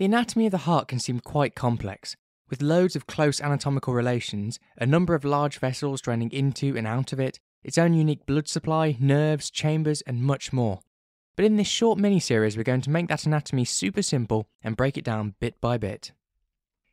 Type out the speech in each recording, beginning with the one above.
The anatomy of the heart can seem quite complex, with loads of close anatomical relations, a number of large vessels draining into and out of it, its own unique blood supply, nerves, chambers, and much more. But in this short mini series, we're going to make that anatomy super simple and break it down bit by bit.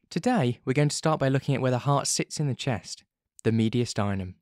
Today, we're going to start by looking at where the heart sits in the chest, the mediastinum.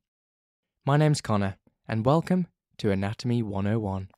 My name's Conor, and welcome to Anatomy 101.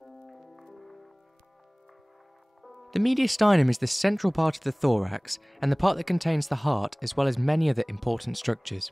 The mediastinum is the central part of the thorax and the part that contains the heart as well as many other important structures.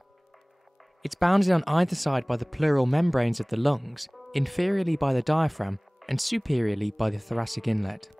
It's bounded on either side by the pleural membranes of the lungs, inferiorly by the diaphragm, and superiorly by the thoracic inlet.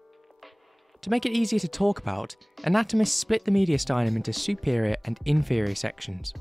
To make it easier to talk about, anatomists split the mediastinum into superior and inferior sections.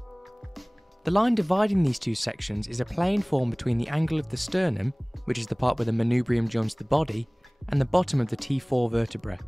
The line dividing these two sections is a plane formed between the angle of the sternum, which is the part where the manubrium joins the body, and the bottom of the T4 vertebra.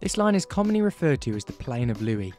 This line is commonly referred to as the plane of Louis.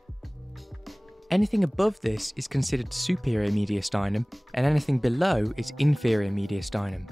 Anything above this is considered superior mediastinum, and anything below is inferior mediastinum.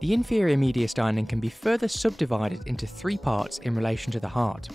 The inferior mediastinum can be further subdivided into three parts in relation to the heart.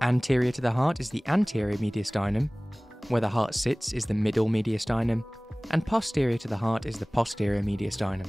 Anterior to the heart is the anterior mediastinum, where the heart sits is the middle mediastinum, and posterior to the heart is the posterior mediastinum.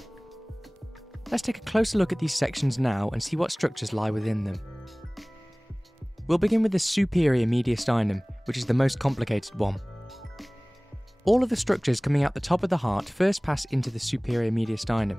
Let's take a closer look at these sections now and see what structures lie within them. We'll begin with the superior mediastinum, which is the most complicated one. All of the structures coming out the top of the heart first pass into the superior mediastinum.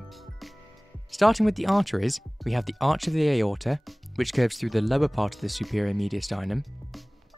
Starting with the arteries, we have the arch of the aorta, which curves through the lower part of the superior mediastinum,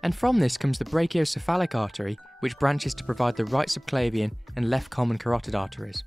and from this comes the brachiocephalic artery, which branches to provide the right subclavian and left common carotid arteries.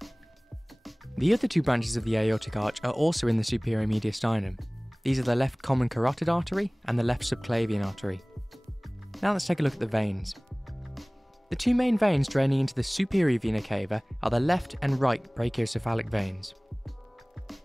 The other two branches of the aortic arch are also in the superior mediastinum. These are the left common carotid artery and the left subclavian artery. Now let's take a look at the veins. The two main veins draining into the superior vena cava are the left and right brachiocephalic veins.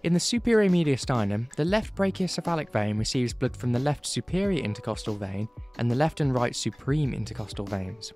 In the superior mediastinum, the left brachiocephalic vein receives blood from the left superior intercostal vein and the left and right supreme intercostal veins.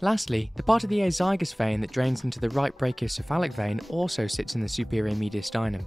Lastly, the part of the azygos vein that drains into the right brachiocephalic vein also sits in the superior mediastinum.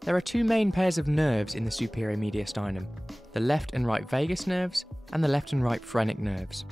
There are two main pairs of nerves in the superior mediastinum, the left and right vagus nerves and the left and right phrenic nerves.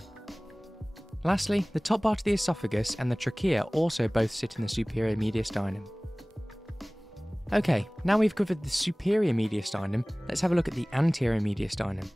Lastly, the top part of the esophagus and the trachea also both sit in the superior mediastinum. Okay, now we've covered the superior mediastinum, let's have a look at the anterior mediastinum.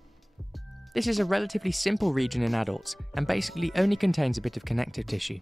This is a relatively simple region in adults and basically only contains a bit of connective tissue.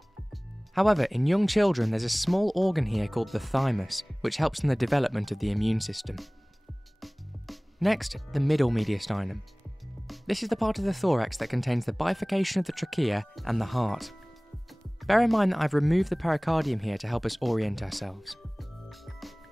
However, in young children, there's a small organ here called the thymus, which helps in the development of the immune system. Next, the middle mediastinum. This is the part of the thorax that contains the bifurcation of the trachea and the heart. Bear in mind that I've removed the pericardium here to help us orient ourselves.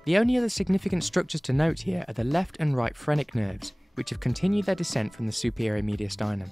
The only other significant structures to note here are the left and right phrenic nerves, which have continued their descent from the superior mediastinum.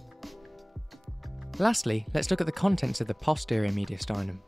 Lastly, let's look at the contents of the posterior mediastinum.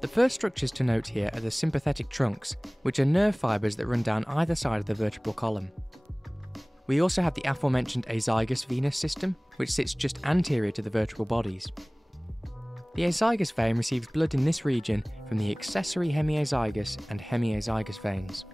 The first structures to note here are the sympathetic trunks, which are nerve fibres that run down either side of the vertebral column. We also have the aforementioned azygos venous system, which sits just anterior to the vertebral bodies. The azygos vein receives blood in this region from the accessory hemiazygos and hemiazygos veins.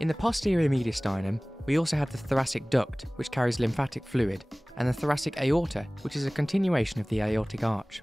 In the posterior mediastinum, we also have the thoracic duct, which carries lymphatic fluid, and the thoracic aorta, which is a continuation of the aortic arch.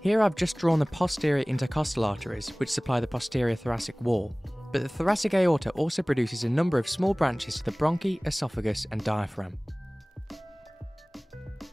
Here I've just drawn the posterior intercostal arteries, which supply the posterior thoracic wall, but the thoracic aorta also produces a number of small branches to the bronchi, esophagus, and diaphragm.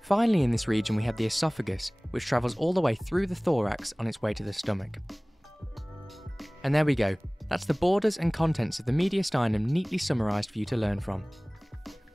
Finally, in this region, we have the esophagus, which travels all the way through the thorax on its way to the stomach. And there we go, that's the borders and contents of the mediastinum neatly summarised for you to learn from.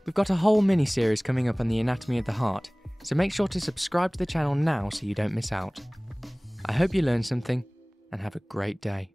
We've got a whole mini series coming up on the anatomy of the heart, so make sure to subscribe to the channel now so you don't miss out. I hope you learned something, and have a great day.